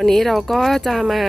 วันนี้เราก็จะมา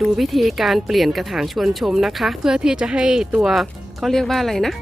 ดูวิธีการเปลี่ยนกระถางชวนชมนะคะ เพื่อที่จะให้ตัวเขาเรียกว่าอะไรนะ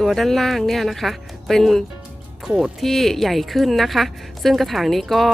ตัวด้านล่างเนี่ยนะคะ เป็นโขดที่ใหญ่ขึ้นนะคะ ซึ่งกระถางนี้ก็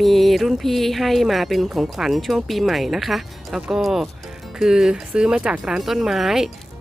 มีรุ่นพี่ให้มาเป็นของขวัญช่วงปีใหม่นะคะ แล้วก็คือซื้อมาจากร้านต้นไม้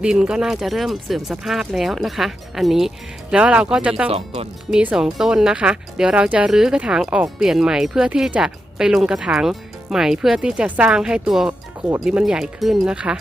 ดินก็น่าจะเริ่มเสื่อมสภาพแล้วนะคะ อันนี้แล้วเราก็จะต้องมีสองต้นมี2ต้นนะคะ เดี๋ยวเราจะรื้อกระถางออกเปลี่ยนใหม่เพื่อที่จะไปลงกระถางใหม่เพื่อที่จะสร้างให้ตัวโขดนี้มันใหญ่ขึ้นนะคะ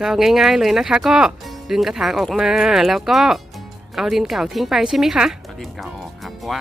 ก็ง่าย ๆเลยนะคะ ก็ดึงกระถางออกมาแล้วก็เอาดินเก่าทิ้งไปใช่ไหมคะเอาดินเก่าออกครับเพราะว่า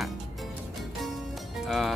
เอ่อ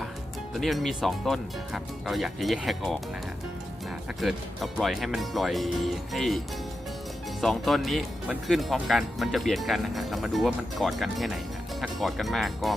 ตัวนี้มันมี 2 ต้นนะครับ เราอยากจะแยกออกนะฮะนะ ถ้าเกิดเราปล่อยให้มันปล่อยให้2ต้นนี้มันขึ้นพร้อมกันมันจะเบียดกันนะฮะเรามาดูว่ามันกอดกันแค่ไหนนะถ้ากอดกันมากก็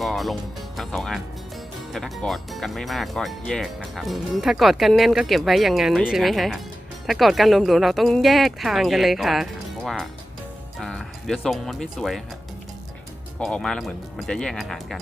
ก็ลงทั้งสองอันแต่ถ้ากอดกันไม่มากก็แยกนะครับอืมถ้ากอดกันแน่นก็เก็บไว้อย่างนั้นใช่ไหมคะนฮถ้ากอดกันหลวมๆเราต้องแยกทางกันเลยค่ะต้องแกก่อนนเพราะว่าอ่าเดี๋ยวทรงมันไม่สวยฮะพอออกมาแล้วเหมือนมันจะแย่งอาหารกัน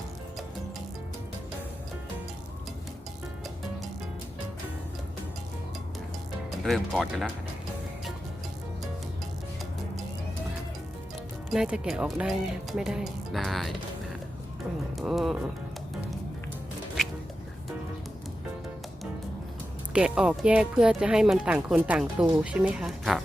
เริ่มกอดกันแล้วครับน่าจะแกะออกได้ไหมคะไม่ได้ได้นะฮะอืมแกะออกแยกเพื่อจะให้มันต่างคนต่างโตใช่ไหมคะ ครับ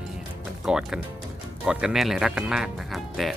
นี่มันกอดกันกอดกันแน่นเลยรักกันมากนะครับ แต่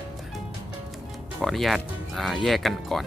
ขออนุญาตอ่าแยกกันก่อน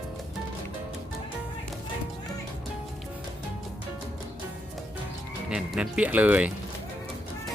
แน่นแน่นเปี้ยเลย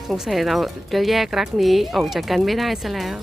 สงสัยเราจะแยกรักนี้ออกจากกันไม่ได้ซะแล้ว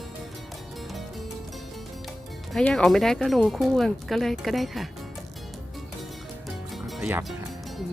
ถ้าแยกออกไม่ได้ก็ลงคู่กันก็เลยก็ได้ค่ะขยับนะฮะอื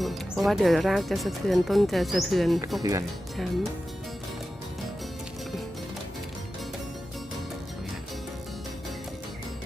มเพราะว่าเดี๋ยวรากจะสะเทือนต้นจะสะเทือนพวกเตือนช้นี่ฮะ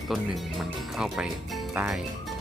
ต้นหนึ่งมันเข้าไปใต้ำ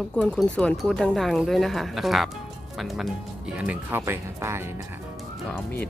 รบกวนคุณสวนพูดดัง ๆ ด้วยนะคะนะครับ มันมันอีกอันหนึ่งเข้าไปข้างใต้นะฮะต้องเอามีด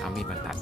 เอามีดมาตัด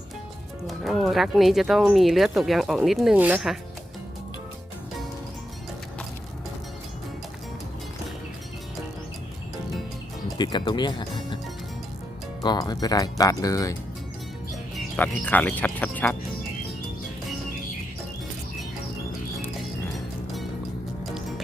โอ้รักนี้จะต้องมีเลือดตกยางออกนิดนึงนะคะมันติดกันตรงเนี้ยฮะก็ไม่เป็นไรตัดเลย ตัดให้ขาดเลยชัดชัดชัด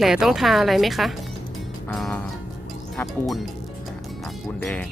ลต้องทาอะไรไหมคะอ่าทาปูนนะฮะทาปูนแดง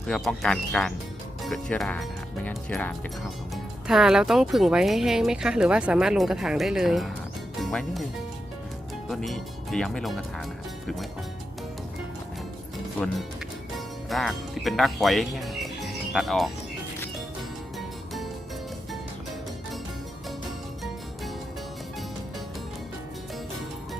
เพื่อป้องกันการเกิดเชื้อรานะครับไม่งั้นเชื้อรามันจะเข้าตรงนี้ทาแล้วต้องผึ่งไว้ให้แห้งไหมคะ หรือว่าสามารถลงกระถางได้เลย อ่าถึงไว้นิดนึงต้นนี้จะยังไม่ลงกระถางนะครับถึงไว้ก่อนนะครับส่วนรากที่เป็นรากฝอยเนี่ยตัดออก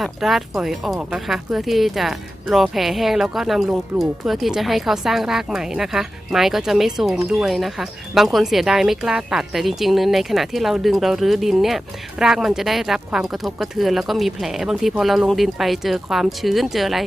ตัดรากฝอยออกนะคะ เพื่อที่จะรอแผลแห้งแล้วก็นำลงปลูก เพื่อที่จะให้เขาสร้างรากใหม่นะคะ ไม้ก็จะไม่โทรมด้วยนะคะ บางคนเสียดายไม่กล้าตัด แต่จริงๆในขณะที่เราดึงเรารื้อดินเนี่ยรากมันจะได้รับความกระทบกระเทือนแล้วก็มีแผลบางทีพอเราลงดินไปเจอความชื้นเจออะไร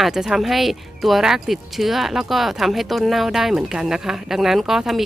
อาจจะทำให้ตัวรากติดเชื้อ แล้วก็ทำให้ต้นเน่าได้เหมือนกันนะคะ ดังนั้นก็ถ้ามี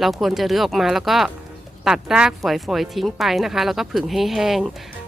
เราควรจะรื้อออกมาแล้วก็ตัดรากฝอยๆทิ้งไปนะคะ แล้วก็ผึ่งให้แห้ง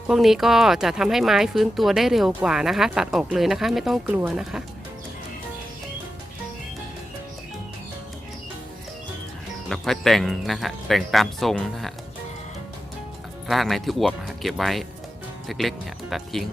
พวกนี้ก็จะทำให้ไม้ฟื้นตัวได้เร็วกว่านะคะ ตัดออกเลยนะคะไม่ต้องกลัวนะคะแล้วค่อยแต่งนะฮะแต่งตามทรงนะฮะรากไหนที่อวบนะฮะเก็บไว้เล็กๆเนี่ยตัดทิ้ง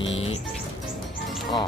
นี้ก็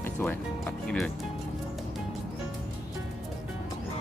ไม่สวยตัดทิ้งเลย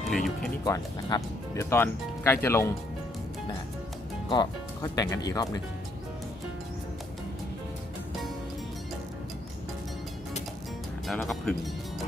เหลืออยู่แค่นี้ก่อนนะครับ เดี๋ยวตอนใกล้จะลงนะฮะก็ค่อยแต่งกันอีกรอบหนึ่งแล้วเราก็ผึ่ง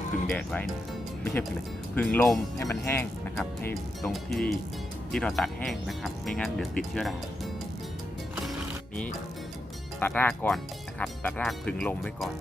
ผึ่งแดดไว้นะไม่ใช่ผึ่งแดดผึ่งลมให้มันแห้งนะครับ ให้ตรงที่ที่เราตัดแห้งนะครับ ไม่งั้นเดี๋ยวติดเชื้อรานี้ ตัดรากก่อนนะครับ ตัดรากพึงลมไว้ก่อน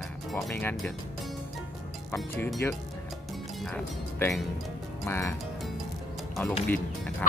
นะครับเพราะไม่งั้นเดี๋ยวความชื้นเยอะนะครับแต่งมาเอาลงดินนะครับ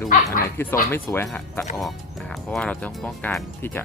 ดูอันไหนที่ทรงไม่สวยฮะตัดออกนะครับเพราะว่าเราต้องต้องการที่จะ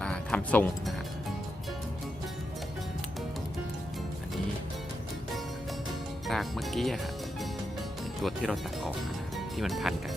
อ่าทำทรงนะฮะอันนี้รากเมื่อกี้ฮะตัวที่เราตัดออกนะที่มันพันกัน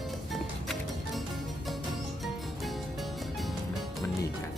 หนีบกัน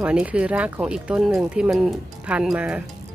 อ๋อนี่คือรากของอีกต้นหนึ่งที่มันพันมา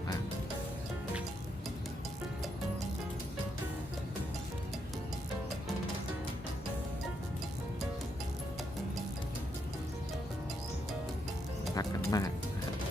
อะรักกันมาก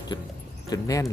จนจนแน่น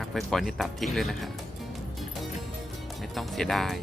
ากไปปล่อยนี่ตัดทิ้งเลยนะฮะไม่ต้องเสียดาย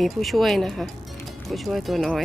มมีผู้ช่วยนะคะ ผู้ช่วยตัวน้อย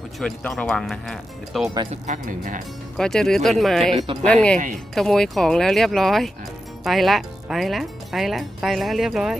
ผู้ช่วยนี่ต้องระวังนะฮะเดี๋ยวโตไปสักพักหนึ่งนะฮะ ก็จะรื้อต้นไม้ จะรื้อต้นไม้นั่นไง ให้ขโมยของแล้วเรียบร้อย อะไปละไปละไปละไปละเรียบร้อย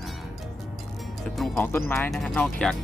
อ่าศัตรูของต้นไม้นะฮะนอกจาก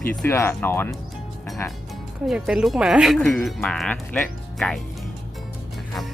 ผีเสื้อหนอนนะฮะก็ยังเป็นลูกหมา ก็คือหมาและไก่นะครับ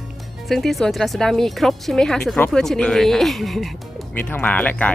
ซึ่งที่สวนจรัสสุดามีครบใช่ไหมคะมีศัตครรูบพืชชนิดทุกเลยนี้ฮะมีทั้งหมาและไก่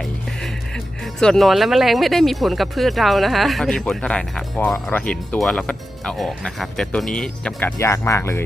ส่วนนอนและแมลงไม่ได้มีผลกับพืชเรานะคะไม่มีผลเท่าไหร่นะครับพอเราเห็นตัวเราก็เอาออกนะครับ แต่ตัวนี้จำกัดยากมากเลย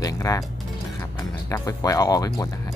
แดงรากนะครับ อันนั้นรากฝอยๆเอาออกไว้หมดนะฮะ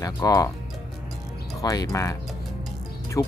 แล้วก็ค่อยมาชุบ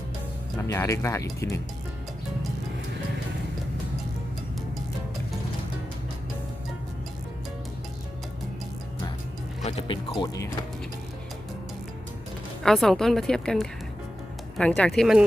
น้ำยาเร่งรากอีกทีหนึ่ง จะเป็นโขดนี้ครับเอาสองต้นมาเทียบกันค่ะ หลังจากที่มัน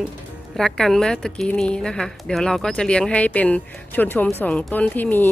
รักกันเมื่อตะกี้นี้นะคะ เดี๋ยวเราก็จะเลี้ยงให้เป็นชวนชมสองต้นที่มี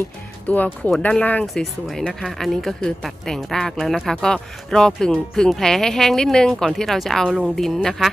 ตัวโขดด้านล่างสวยๆนะคะ อันนี้ก็คือตัดแต่งรากแล้วนะคะ ก็รอพึ่งพึ่งแผลให้แห้งนิดนึงก่อนที่เราจะเอาลงดินนะคะ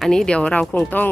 อันนี้เดี๋ยวเราคงต้อง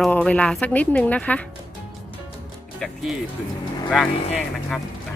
รอเวลาสักนิดนึงนะคะ จากที่ผึ่งร่างให้แห้งนะครับอะ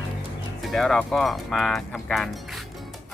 เสร็จแล้วเราก็มาทำการ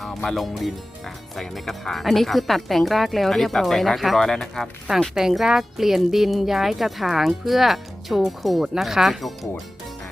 เอามาลงดินนะใส่ในกระถางอันนี้ะรับคือตัดแต่งรากแล้วอันเรีนี้ยบตัดร้อแต่ยงรากนะเรียคะบร้อยแล้วนะครับต่างแต่งรากเปลี่ยนดินย้ายกระถางเพื่อโชว์โขดนะคะเพื่อโชว์โขดอะ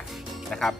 นะครับ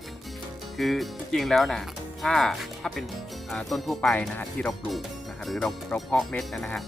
คือจริงๆแล้วนะถ้าถ้าเป็นอ่าต้นทั่วไปนะฮะที่เราปลูกนะครับหรือเราเราเพาะเม็ดนะฮะ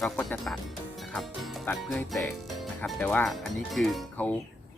เราก็จะตัดนะครับ ตัดเพื่อให้แตกนะครับ แต่ว่าอันนี้คือเขา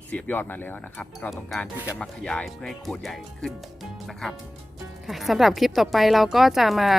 เสียบยอดมาแล้วนะครับ เราต้องการที่จะมาขยายเพื่อให้โขดใหญ่ขึ้นนะครับค่ะ สำหรับคลิปต่อไปเราก็จะมา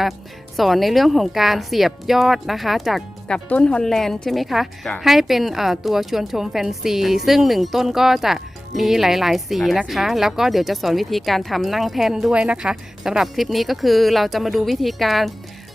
สอนในเรื่องของการเสียบยอดนะคะ จากกับต้นฮอลแลนด์ใช่ไหมคะจะให้เป็นเอ่อตัวชวนชมแฟนซี แฟนซีซึ่งหนึ่งต้นก็จะมีหลาย ๆ สีหลายๆนะคะสี แล้วก็เดี๋ยวจะสอนวิธีการทำนั่งแท่นด้วยนะคะสำหรับคลิปนี้ก็คือเราจะมาดูวิธีการ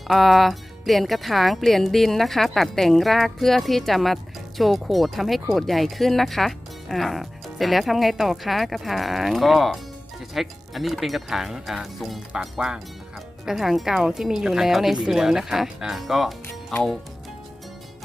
เอ่อเปลี่ยนกระถางเปลี่ยนดินนะคะ ตัดแต่งรากเพื่อที่จะมาโชว์โขดทำให้โขดใหญ่ขึ้นนะคะอ่าเสร็จแล้วทำไงต่อคะกระถาง ก็จะ ใช้อันนี้จะเป็นกระถางอ่าทรงปากกว้างนะครับกระถางเก่าที่มีอยู่แล้วในสวนนะคะอ่าก็เอา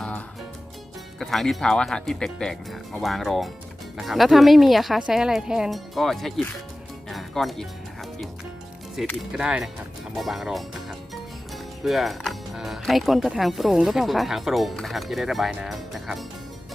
อ่ากระถางดินเผาอาหารที่แตกๆนะฮะมาวางรองนะครับ แล้วถ้าเพื่อไม่มีอะคะใช้อะไรแทน ก็ใช้อิฐอ่าก้อนอิฐนะครับอิฐเศษอิฐก็ได้นะครับเอามาบางรองนะครับ เพื่อเอ่อให้ก้นกระถางโปร่งหรือเปให้ล่าคุณคะถังโปร่งนะครับจะได้ระบายน้ำนะครับ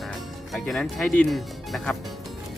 อ่าหลังจากนั้นใช้ดินนะครับ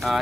เอ่อ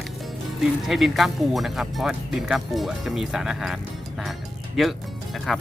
ดินใช้ดินก้ามปูนะครับ เพราะว่าดินก้ามปูอะจะมีสารอาหารนะฮะเยอะนะครับ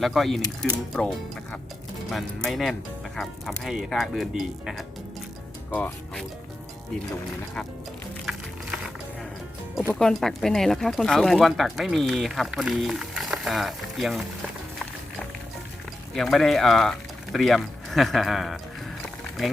แล้วก็อีกหนึ่งคือมันโปร่งนะครับ มันไม่แน่นนะครับทำให้รากเดินดีนะฮะก็เอาดินลงนี้นะครับอ่าอุปกรณ์ตักไปไหนแล้วคะคนอ่าสอุวนปกรณ์ตักไม่มีครับพอดีอ่ายังยังไม่ได้อ่าเตรียม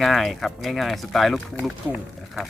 ง่ายๆครับง่ายๆ สไตล์ลูกทุ่งลูกทุ่งนะครับ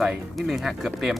ใส่นิดนึงฮะเกือบเต็ม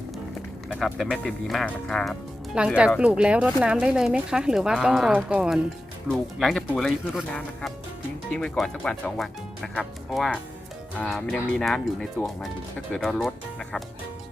นะครับ แต่ไม่เต็มดีมากนะครับหลังจากปลูกแล้วรดน้ำได้เลยไหมคะ หรือว่าต้องรอก่อน ปลูกหลังจากปลูกแล้วอย่าเพิ่งรดน้ำนะครับทิ้งทิ้งไว้ก่อนสักวันสองวันนะครับ เพราะว่าอ่ามันยังมีน้ำอยู่ในตัวของมันอยู่ถ้าเกิดเราลดนะครับ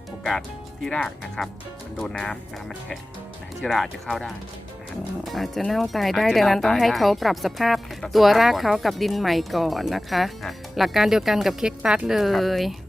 โอกาสที่รากนะครับ มันโดนน้ำน้ำมันแฉะนะเชื้อราอาจจะเข้าได้นะครับอ๋ออาจจะเน่าตายได้อาจจะดังนั้นต้องให้เน่าตายได้เขาปรับสภาพให้ปบตัวสภพรากก่อนเขากับดินใหม่ก่อนนะคะฮะหลักการเดียวกันกับเค้กตัดเลยโอ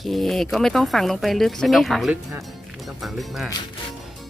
เค ก็ไม่ต้องฝังลงไปลึกใช่ไม่ไหมต้องฝัคะงลึกฮะไม่ต้องฝังลึกมาก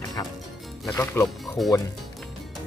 นะครับ แล้วก็กลบโคน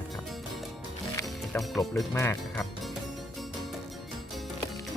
นะครับไม่ต้องกลบลึกมากนะครับ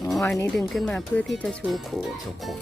อ๋ออันนี้ดึงขึ้นมาเพื่อที่จะชูโคนโชว์โคน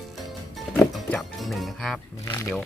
ต้องจับนิดหนึ่งนะครับไม่งั้นเดี๋ยว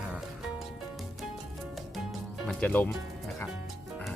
อ่ามันจะล้มนะครับอ่า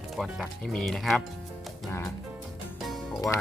อุปกรณ์ตักให้มีนะครับนะเพราะ ว่า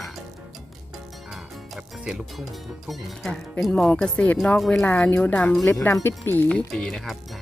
อ่าแบบเกษตรลูกทุ่งลูกทุ่งนะครัค่ะบเป็นหมอเกษตรนอกเวลานิ้วดำเล็บดำปิดปีปีนะครับนะ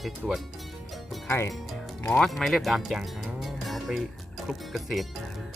ไปตรวจคนไข้หมอทำไมเล็บดำจังอ๋อหมอไปคลุกเกษตร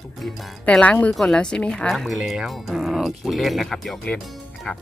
ทุกดินมา แต่ล้างมือก่อนแล้วใช่ไหมคะล้างมือแล้วอ๋อโอเคพูดเล่นนะครับหยอกเล่นนะครับ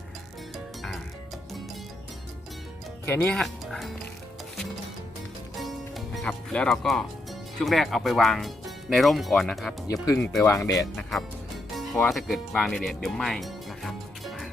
อ่าแค่นี้ฮะนะครับแล้วเราก็ช่วงแรกเอาไปวาง ในร่มก่อนนะครับอย่าเพึ่งไปวางแดดนะครับ เพราะว่าถ้าเกิดวางในแดดเดี๋ยวไหม้นะครับอ่า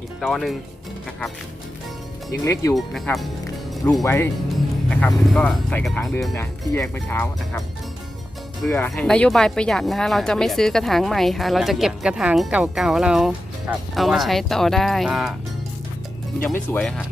อีกตอหนึ่งนะครับยังเล็กอยู่นะครับปลูกไว้นะครับ ก็ใส่กระถางเดิมนะที่แยกเมื่อเช้านะครับ เพื่อให้นโยบายประหยัดนะคะ เราจะไม่ซื้อกระถางใหม่ค่ะ เราจะเก็บกระถางเก่าๆเราครับเอามาใช้ต่อได้อ่ามันยังไม่สวยอะฮะ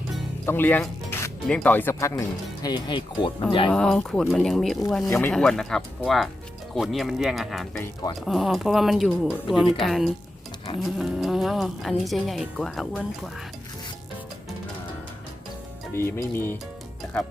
ต้องเลี้ยง เลี้ยงต่ออีกสักพักหนึ่งให้ให้โขดมันใหญ่อ๋อขูดมันยังไม่อ้วนนะคะยังไม่อ้วนนะครับ เพราะว่าโขดเนี่ยมันแย่งอาหารไปก่อนอ๋อเพราะว่ามันอยู่รวมกันนะครับอ๋ออันนี้จะใหญ่กว่าอ้วนกว่า อ่าพอดีไม่มีนะครับ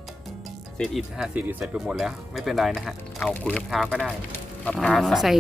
เศษอิฐฮะเศษอิฐใส่ไปหมดแล้ว ไม่เป็นไรนะฮะเอาขุยมะพร้าวก็ได้มะพอ๋ร้าวอสับใส่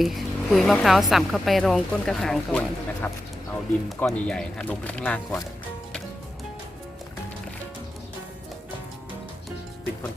ปุ๋ยมะพร้าวสับเข้าไปรองก้นกระถางก่อนนะครับ เอาดินก้อนใหญ่ๆนะฮะลงไปข้างล่างก่อน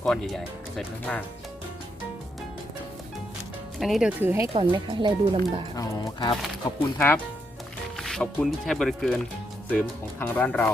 ก้อนๆใหญ่ๆใส่ไปข้างล่างอันนี้เดี๋ยวถือให้ก่อนไหมคะแลดูลำบากอ๋อครับ ขอบคุณครับ ขอบคุณที่ใช้บริการเสริมของทางร้านเรา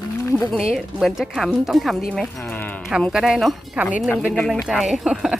อืมบุกนี้เหมือนจะขำต้องขำดีไหมอ่า ขำก็ได้เนาะขำนิดนึงขำนิดนึง เป็นกำลังใจนะครับ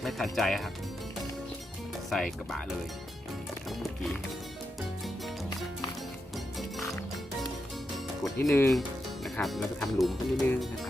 ไม่ทันใจอะครับ ใส่กระบะเลยทั้งเมื่อกี้กดนิดนึงนะครับ แล้วก็ทำหลุมนิดนึงนะครับส่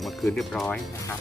งมาคืนเรียบร้อยนะครับ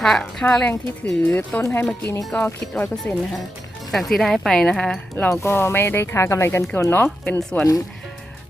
ค่าว้าวค่าแรงที่ถือต้นให้เมื่อกี้นี้ก็คิดร้อยเปอร์เซ็นต์นะคะ จากที่ได้ไปนะคะ เราก็ไม่ได้ค้ากำไรกันเกินเนาะเป็นสวน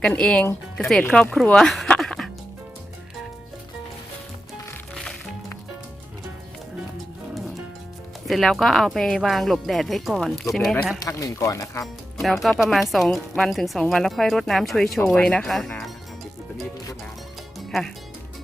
กันเองเกษตรครอบครัว เสร็จแล้วก็เอาไปวางหลบแดดไว้ก่อนหลบใช่แดไหมดไว้สัคะกพักหนึ่งก่อนนะครับ แล้วก็ประมาณ 2 วันถึง 2 วันแล้วค่อยรดน้ำโชยๆนะคะรดน้ำ ค่ะ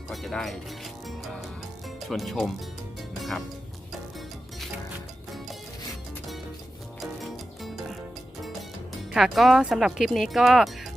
ก็จะได้เอ่อชวนชมนะครับค่ะก็สำหรับคลิปนี้ก็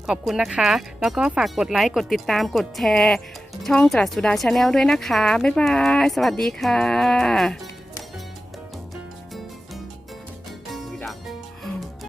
ขอบคุณนะคะ แล้วก็ฝากกดไลค์ กดติดตาม กดแชร์ ช่องจรัสสุดาชาแนลด้วยนะคะ บ๊ายบาย สวัสดีค่ะ